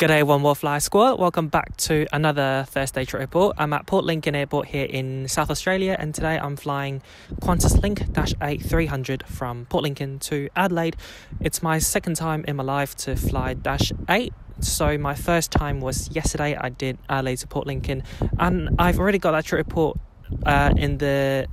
G'day, One World Fly Squad. Welcome back to another Thursday trip report. I'm at Port Lincoln Airport here in South Australia, and today I'm flying Qantas Link Dash 8 300 from Port Lincoln to Adelaide. It's my second time in my life to fly Dash 8. So my first time was yesterday. I did Adelaide to Port Lincoln, and I've already got that trip report uh, in the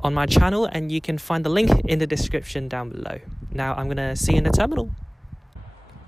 on my channel, and you can find the link in the description down below. Now I'm gonna see you in the terminal.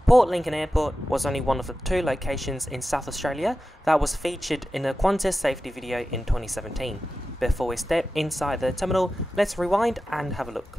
Port Lincoln Airport was only one of the two locations in South Australia that was featured in a Qantas safety video in 2017. Before we step inside the terminal, let's rewind and have a look.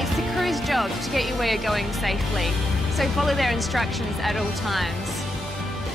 It's the crew's job to get you where you're going safely, so follow their instructions at all times.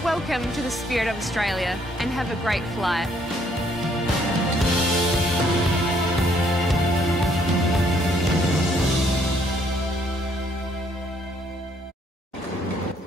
Welcome to the Spirit of Australia and have a great flight.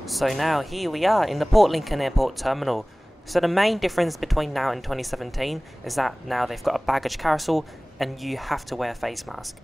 So now here we are in the Port Lincoln Airport terminal. So the main difference between now and 2017 is that now they've got a baggage carousel and you have to wear a face mask.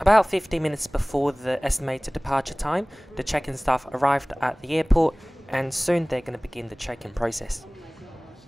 About 15 minutes before the estimated departure time, the check-in staff arrived at the airport and soon they're going to begin the check-in process.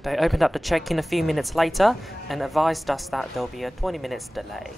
They opened up the check-in a few minutes later and advised us that there'll be a 20 minutes delay.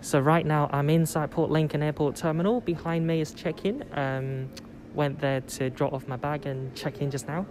So right now I'm inside Port Lincoln Airport terminal. Behind me is check-in. Um, went there to drop off my bag and check in just now.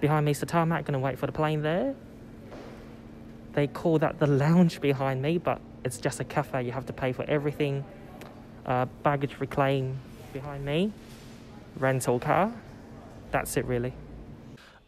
Behind me is the tarmac. Gonna wait for the plane there. They call that the lounge behind me, but it's just a cafe. You have to pay for everything. Uh, baggage reclaim behind me. Rental car. That's it really.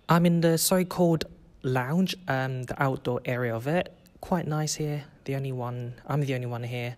I'm in the so-called lounge, um, the outdoor area of it. Quite nice here. The only one, I'm the only one here,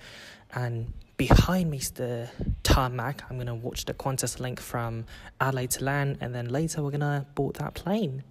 and behind me is the tarmac. I'm gonna watch the Qantas link from Adelaide to land, and then later we're gonna board that plane.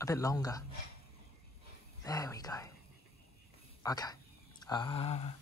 A bit longer. There we go. Okay. Ah.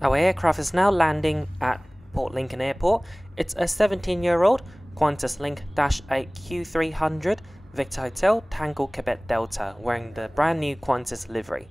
Our aircraft is now landing at Port Lincoln Airport. It's a 17 year old Qantas Link Dash 8 Q300 Victor Hotel Tango Quebec Delta wearing the brand new Qantas livery.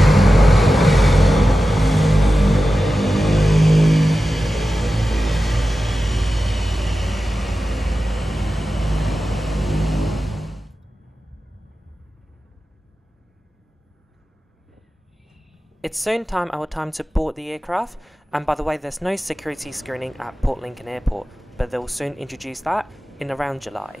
Soon time our time to board the aircraft, and by the way, there's no security screening at Port Lincoln Airport, but they'll soon introduce that in around July.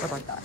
Bye bye.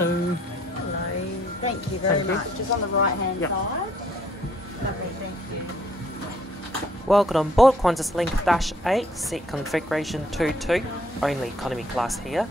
Hello. Hello. Thank you very Thank you. much. Just on the right hand Yep. side. Lovely, thank you. Welcome on board Qantas Link Dash 8, seat configuration 22, only economy class here,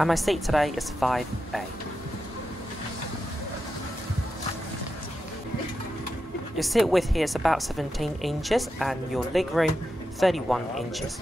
and my seat today is 5A. Your seat width here is about 17 inches and your leg room 31 inches.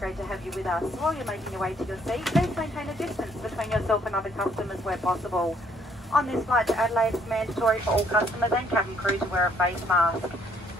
Great to have you with us. While you're making your way to your seat, please maintain a distance between yourself and other customers where possible. On this flight to Adelaide, it's mandatory for all customers and cabin crew to wear a face mask.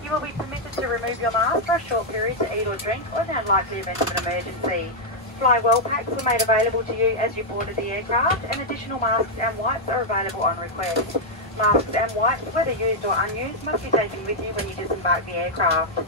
You will be permitted to remove your mask for a short period to eat or drink or in the unlikely event of an emergency. Fly well packs were made available to you as you boarded the aircraft and additional masks and wipes are available on request. Masks and wipes, whether used or unused, must be taken with you when you disembark the aircraft.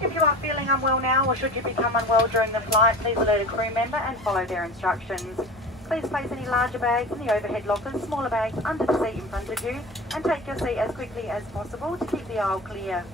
If you are feeling unwell now or should you become unwell during the flight, please alert a crew member and follow their instructions. Please place any larger bags in the overhead lockers, smaller bags under the seat in front of you, and take your seat as quickly as possible to keep the aisle clear.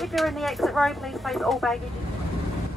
If you're in the exit row, please place all baggage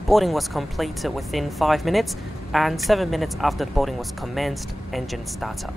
Boarding was completed within 5 minutes, and 7 minutes after the boarding was commenced, engine startup.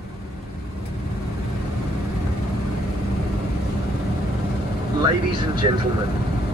Ladies and gentlemen,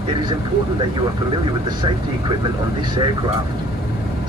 it is important that you are familiar with the safety equipment on this aircraft.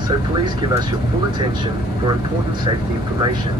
So please give us your full attention for important safety information.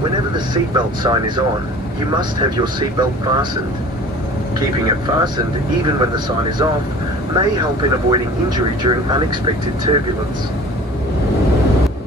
Whenever the seatbelt sign is on, you must have your seatbelt fastened. Keeping it fastened, even when the sign is off, may help in avoiding injury during unexpected turbulence.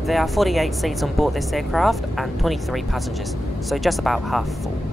There are 48 seats on board this aircraft and 23 passengers, so just about half full.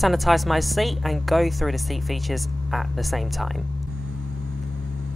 Sanitize my seat and go through the seat features at the same time.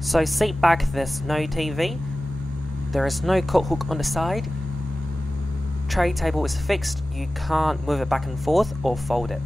So seat back there's no TV, there is no coat hook on the side, tray table is fixed, you can't move it back and forth or fold it.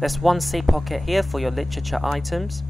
There's one seat pocket here for your literature items.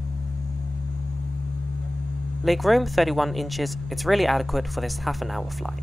Legroom 31 inches, it's really adequate for this half an hour flight.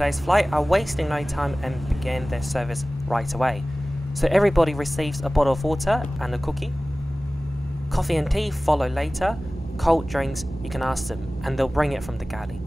Today's flight are wasting no time and begin their service right away. So everybody receives a bottle of water and a cookie. Coffee and tea follow later. Cold drinks, you can ask them, and they'll bring it from the galley.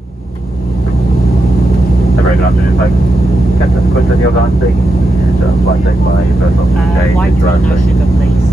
A very good afternoon, folks. Captain Quinton, you're going speaking. And uh, flight deck by First Officer Uh, James white tea, no Rose. sugar, please.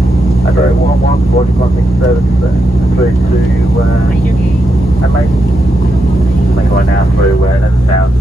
A very warm one, boarding contact service uh, through to uh, Thank you. Adelaide. Make our way now through uh, Eleven South,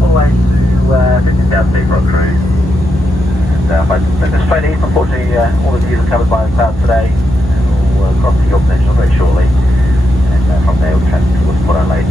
all the way to uh, 50 South Seafront Cruise. And uh, by looking straight east, unfortunately, uh, all the views are covered by the clouds today. And we'll uh, cross the Yorke Peninsula very shortly. And uh, from there, we'll transfer towards Port Adelaide.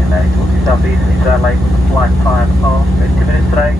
And then uh, towards the southeast and into Adelaide with a flight time of 50 minutes today.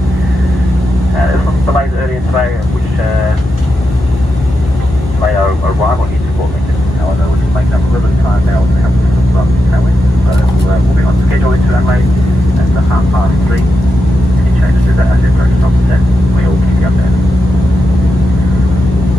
Uh, there were some delays earlier today, which uh, delay our arrival here to Port Lincoln. However, we're just making up a little bit of time now to have some fun tailwind. So uh, we'll be on schedule into Adelaide at the half past three. Any changes to that as you approach top 10, we will keep you updated.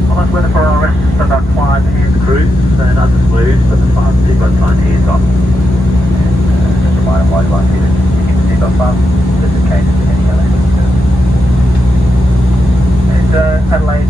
Well, that's weather for our rest of our climb and cruise. Uh, not as smooth, but the fast seatbelt sign here is on. And uh, just a reminder, why like you to keep the seatbelt fast, just in case any other and uh, Adelaide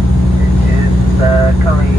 is uh, currently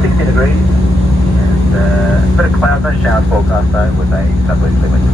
60 degrees and uh, a bit of cloud, no showers forecast though with a couple of limit.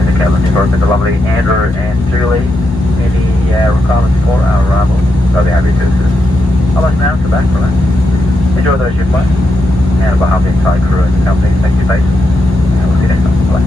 In the cabin you've got the lovely Andrew and Julie. Any uh, requirements for our arrival? They'll be happy to assist. I'll let now to back for that. Enjoy those your flights. And on behalf of the entire crew and company, thank you, face. And we'll see you next time. Bye.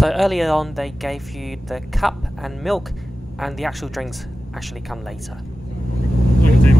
So earlier on, they gave you the cup and milk, and the actual drinks actually come later. Thank you.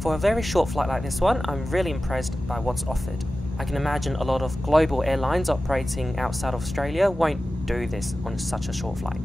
For a very short flight like this one, I'm really impressed by what's offered. I can imagine a lot of global airlines operating outside Australia won't do this on such a short flight.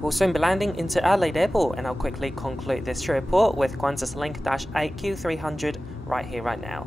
We'll soon be landing into Adelaide Airport and I'll quickly conclude this report with Qantas Link 8Q300 right here, right now.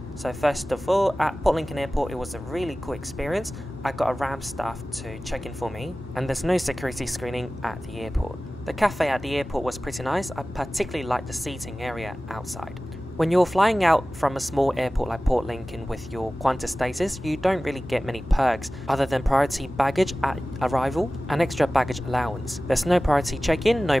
So first of all, at Port Lincoln Airport, it was a really cool experience. I got a RAM staff to check in for me, and there's no security screening at the airport. The cafe at the airport was pretty nice. I particularly liked the seating area outside. When you're flying out from a small airport like Port Lincoln with your Qantas status, you don't really get many perks other than priority baggage at arrival and extra baggage allowance. There's no priority check-in, no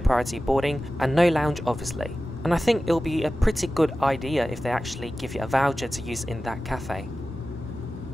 priority boarding, and no lounge obviously. And I think it'll be a pretty good idea if they actually give you a voucher to use in that cafe.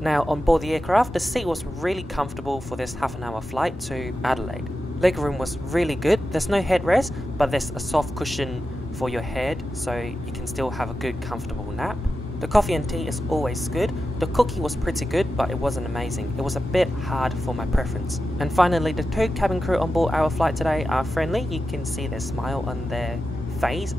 Now, on board the aircraft, the seat was really comfortable for this half an hour flight to Adelaide. Legroom was really good. There's no headrest, but there's a soft cushion for your head so you can still have a good, comfortable nap. The coffee and tea is always good. The cookie was pretty good, but it wasn't amazing. It was a bit hard for my preference. And finally, the two cabin crew on board our flight today are friendly. You can see their smile on their face,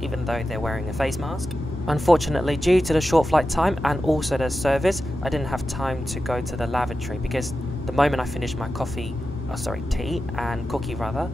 even though they're wearing a face mask. Unfortunately, due to the short flight time and also the service, I didn't have time to go to the lavatory because the moment I finished my coffee, oh sorry, tea and cookie rather,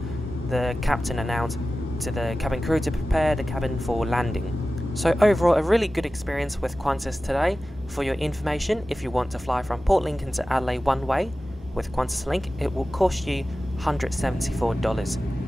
the captain announced to the cabin crew to prepare the cabin for landing. So overall, a really good experience with Qantas today. For your information, if you want to fly from Port Lincoln to Adelaide one way with Qantas Link, it will cost you $174.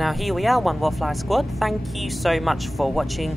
Now here we are, One World Fly Squad. Thank you so much for watching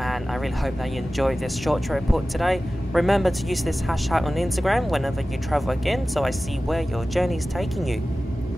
and I really hope that you enjoyed this short report today. Remember to use this hashtag on Instagram whenever you travel again so I see where your journey is taking you.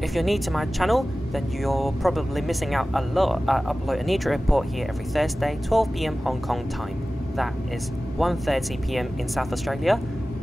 If you're new to my channel, then you're probably missing out a lot. I upload a trip report here every Thursday, 12pm Hong Kong time. That is 1.30pm in South Australia.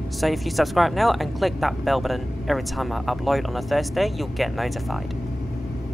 So if you subscribe now and click that bell button every time I upload on a Thursday, you'll get notified.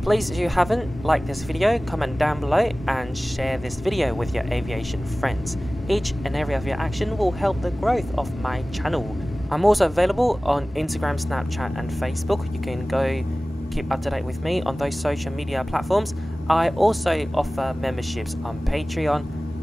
Please, if you haven't, like this video, comment down below and share this video with your aviation friends. Each and every of your action will help the growth of my channel. I'm also available on Instagram, Snapchat and Facebook. You can go keep up to date with me on those social media platforms. I also offer memberships on Patreon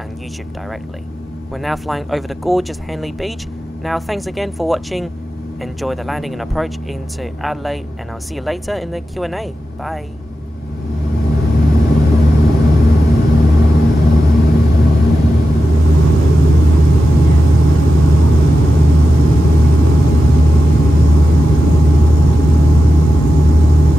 and YouTube directly. We're now flying over the gorgeous Henley Beach. Now thanks again for watching. Enjoy the landing and approach into Adelaide and I'll see you later in the Q&A. Bye.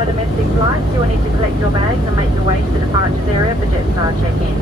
Domestic flights, you will need to collect your bags and make your way to the departures area for Jetstar check-in.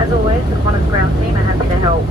As always, the Qantas ground team are happy to help.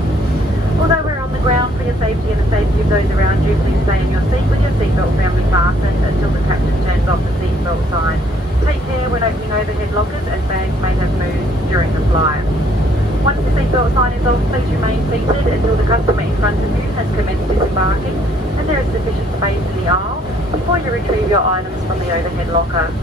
Although we're on the ground for your safety and the safety of those around you, please stay in your seat with your seatbelt firmly fastened until the captain turns off the seatbelt sign. Take care when opening overhead lockers as bags may have moved during the flight. Once the seatbelt sign is off, please remain seated until the customer in front of you has commenced disembarking and there is sufficient space in the aisle before you retrieve your items from the overhead locker.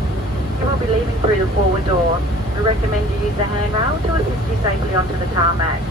You will be leaving through the forward door. We recommend you use the handrail to assist you safely onto the tarmac.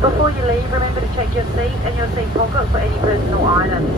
Before you leave, remember to check your seat and your seat pocket for any personal items.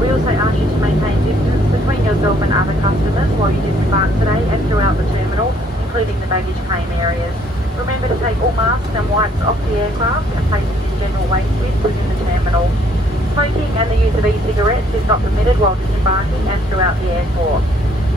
We also ask you to maintain distance between yourself and other customers while you disembark today and throughout the terminal, including the baggage claim areas. Remember to take all masks and wipes off the aircraft and place them in general waste bins within the terminal. Smoking and the use of e-cigarettes is not permitted while disembarking and throughout the airport.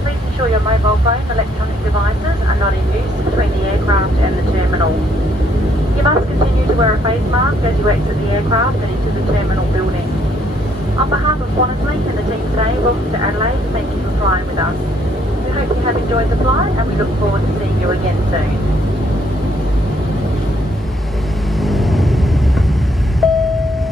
Please ensure your mobile phone and electronic devices are not in use between the aircraft and the terminal. You must continue to wear a face mask as you exit the aircraft and into the terminal building. On behalf of QantasLink and the team today, welcome to Adelaide and thank you for flying with us. We hope you have enjoyed the flight and we look forward to seeing you again soon.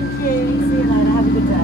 Thank you. See you later. Have a good day.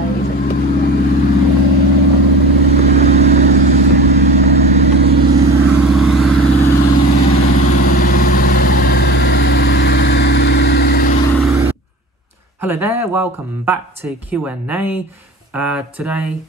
There, welcome back to Q&A. Uh, today,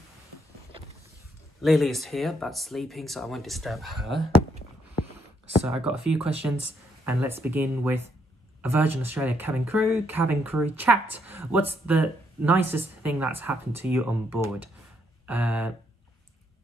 Lily is here but sleeping, so I won't disturb her. So I've got a few questions, and let's begin with a Virgin Australia cabin crew, cabin crew chat. What's the nicest thing that's happened to you on board? Uh,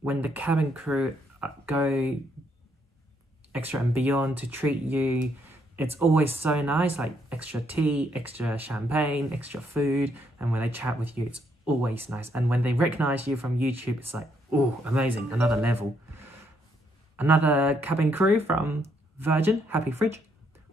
when the cabin crew uh, go extra and beyond to treat you it's always so nice like extra tea extra champagne extra food and when they chat with you it's always nice. And when they recognize you from youtube it's like oh amazing another level. Another cabin crew from virgin happy fridge.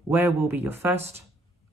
Where will be your first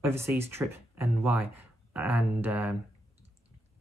overseas trip and why? And um,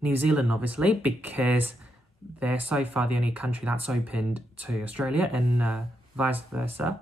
new zealand obviously because they're so far the only country that's opened to australia and uh, vice versa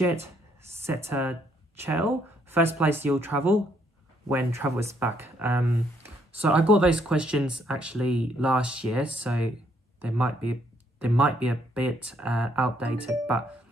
Jet Setter Chell, first place you'll travel when travel is back. Um, so I got those questions actually last year, so they might be they might be a bit uh, outdated, but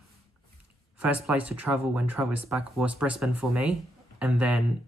first place to travel when travel is back was Brisbane for me, and then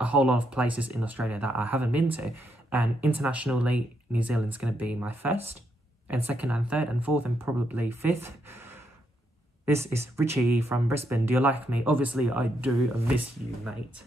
a whole lot of places in Australia that I haven't been to, and internationally New Zealand's going to be my first, and second and third and fourth and probably fifth. This is Richie from Brisbane. Do you like me? Obviously, I do. I miss you, mate.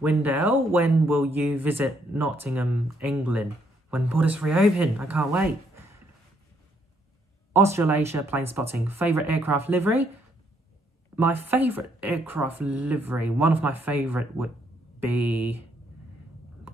Wendell, when will you visit Nottingham, England? When borders reopen? I can't wait. Australasia plane spotting. Favourite aircraft livery? My favourite aircraft livery, one of my favourite would be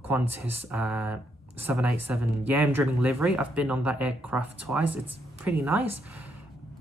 Qantas uh, 787 Yam Dreaming livery. I've been on that aircraft twice. It's pretty nice.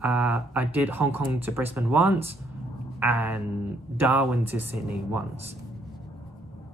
Uh, I did Hong Kong to Brisbane once and Darwin to Sydney once.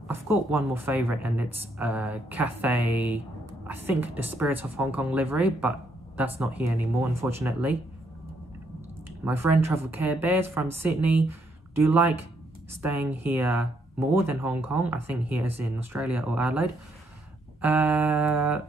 I've got one more favourite and it's uh, Cathay, I think the Spirit of Hong Kong livery, but that's not here anymore, unfortunately. My friend Travel Care Bears from Sydney, do like staying here more than Hong Kong? I think here is in Australia or Adelaide. Uh,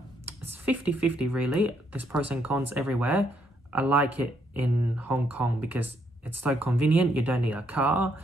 it's 50-50 really. There's pros and cons everywhere. I like it in Hong Kong because it's so convenient. You don't need a car.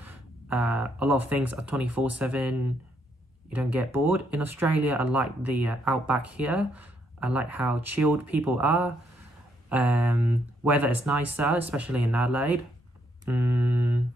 Uh, a lot of things are 24-7. You don't get bored. In Australia, I like the uh, outback here. I like how chilled people are. Um, weather is nicer, especially in Adelaide. Mm,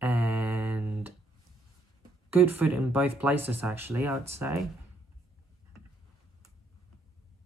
and good food in both places, actually, I would say.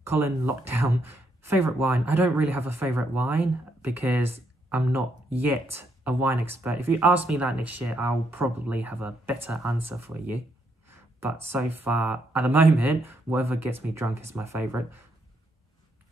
Colin, lockdown. Favorite wine? I don't really have a favorite wine because I'm not yet a wine expert. If you ask me that next year, I'll probably have a better answer for you. But so far, at the moment, whatever gets me drunk is my favorite.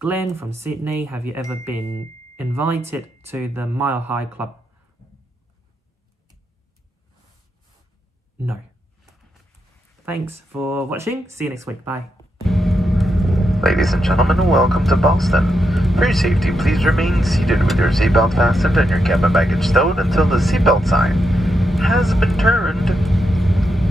Glenn from Sydney, have you ever been invited to the Mile High Club? No. Thanks for watching. See you next week. Bye. Ladies and gentlemen, welcome to Boston. For your safety, please remain seated with your seatbelt fastened and your cabin baggage stowed until the seatbelt sign has been turned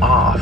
off.